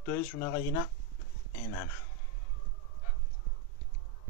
Esto es una gallina enana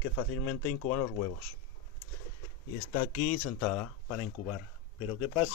que fácilmente incuba los huevos. Y está aquí sentada para incubar. Pero ¿qué pasa?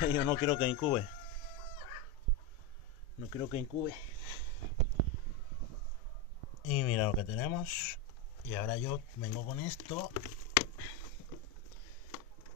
Que yo no quiero que incube. No quiero que incube. Y mira lo que tenemos. Y ahora yo vengo con esto.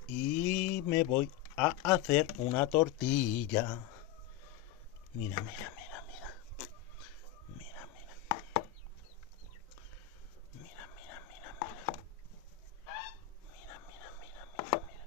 Y me voy a hacer una tortilla. Mira, mira, mira, mira. Mira, mira. Mira, mira, mira, mira. Mira, mira, mira, mira, mira.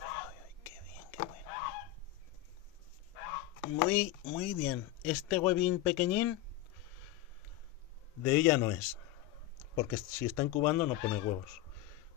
Ay, ay, qué bien, qué bueno. Muy, muy bien. Este huevín pequeñín de ella no es. Porque si está incubando no pone huevos.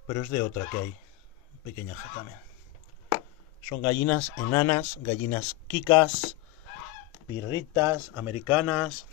Pero es de otra que hay. Pequeñaja también. Son gallinas enanas, gallinas quicas, pirritas, americanas.